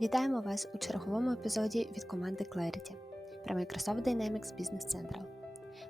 Вітаємо вас у черговому епізоді від команди Clarity про Microsoft Dynamics Business Central.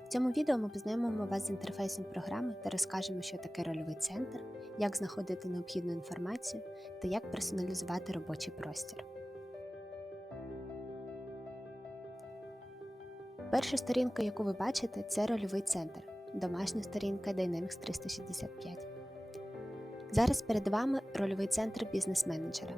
В цьому відео ми познайомимо вас з інтерфейсом програми та розкажемо, що таке рольовий центр, як знаходити необхідну інформацію та як персоналізувати робочий простір. Перша сторінка, яку ви бачите, це рольовий центр, домашня сторінка Dynamics 365. Зараз перед вами рольовий центр бізнес-менеджера.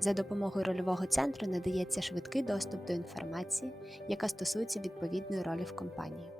За допомогою рольового центру надається швидкий доступ до інформації, яка стосується відповідної ролі в компанії.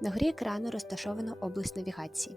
На горі екрану розташовано область навігації.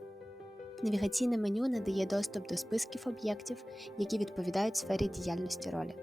Навігаційне меню надає доступ до списків об'єктів, які відповідають сфері діяльності ролі.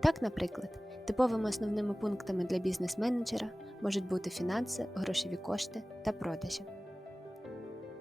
Так, наприклад, типовими основними пунктами для бізнес-менеджера можуть бути фінанси, грошові кошти та продажі.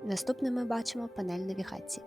Наступним ми бачимо панель навігації.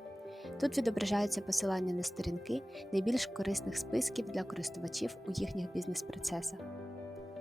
Тут відображаються посилання на сторінки найбільш корисних списків для користувачів у їхніх бізнес-процесах.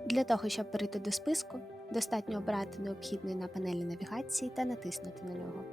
Для того, щоб перейти до списку, достатньо обрати необхідний на панелі навігації та натиснути на нього.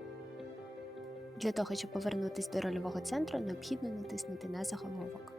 Для того, щоб повернутися до рольового центру, необхідно натиснути на заголовок.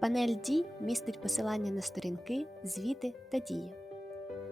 Панель дій містить посилання на сторінки, звіти та дії.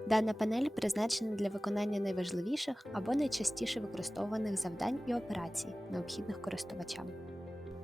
Дана панель призначена для виконання найважливіших або найчастіше використовуваних завдань і операцій, необхідних користувачам.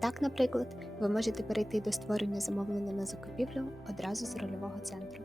Так, наприклад, ви можете перейти до створення замовлення на закупівлю одразу з рольового центру.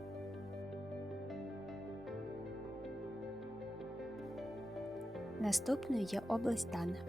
Наступною є область даних.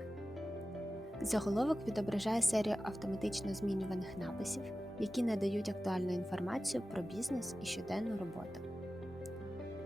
Заголовок відображає серію автоматично змінюваних написів, які надають актуальну інформацію про бізнес і щоденну роботу.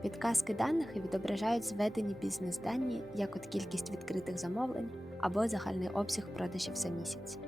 Підказки даних відображають зведені бізнес-дані, як от кількість відкритих замовлень або загальний обсяг продажів за місяць.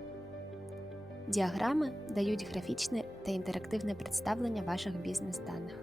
Діаграми дають графічне та інтерактивне представлення ваших бізнес-даних.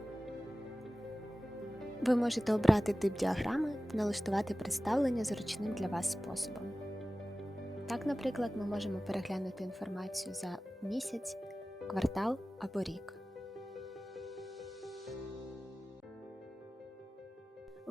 Ви можете обрати тип діаграми та налаштувати представлення зручним для вас способом. Так, наприклад, ми можемо переглянути інформацію за місяць, квартал або рік.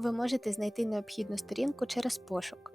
Ви можете знайти необхідну сторінку через пошук.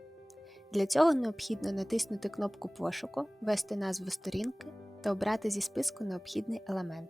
Для цього необхідно натиснути кнопку пошуку, ввести назву сторінки та обрати зі списку необхідний елемент.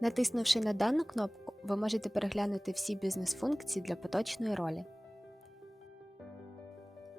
Натиснувши на дану кнопку, ви можете переглянути всі бізнес-функції для поточної ролі.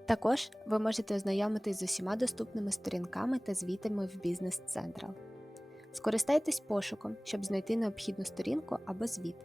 Також ви можете ознайомитись з усіма доступними сторінками та звітами в Business Central. Скористайтесь пошуком, щоб знайти необхідну сторінку або звіт.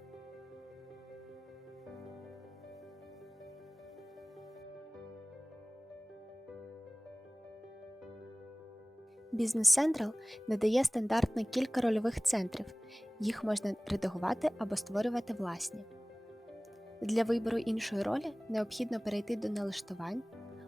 Business Central надає стандартно кілька рольових центрів, їх можна редагувати або створювати власні. Для вибору іншої ролі необхідно перейти до налаштувань,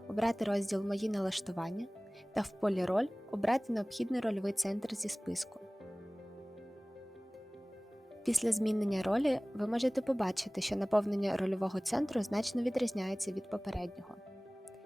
обрати розділ Мої налаштування та в полі Роль обрати необхідний рольовий центр зі списку. Після змінення ролі ви можете побачити, що наповнення рольового центру значно відрізняється від попереднього.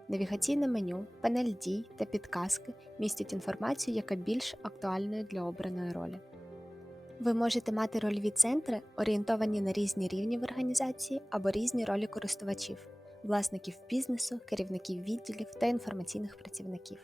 Навігаційне меню, панель дій та підказки містять інформацію, яка більш актуальною для обраної ролі. Ви можете мати рольові центри, орієнтовані на різні рівні в організації або різні ролі користувачів, власників бізнесу, керівників відділів та інформаційних працівників.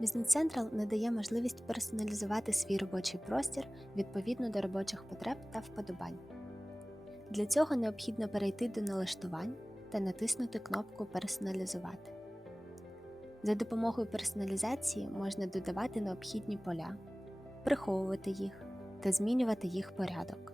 Business Central надає можливість персоналізувати свій робочий простір відповідно до робочих потреб та вподобань. Для цього необхідно перейти до налаштувань та натиснути кнопку Персоналізувати. За допомогою персоналізації можна додавати необхідні поля, приховувати їх та змінювати їх порядок.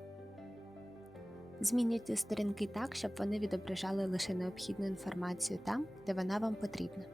Змінюйте сторінки так, щоб вони відображали лише необхідну інформацію там, де вона вам потрібна.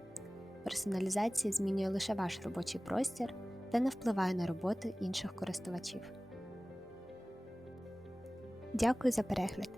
Персоналізація змінює лише ваш робочий простір та не впливає на роботу інших користувачів. Дякую за перегляд.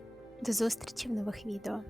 До зустрічі в нових відео.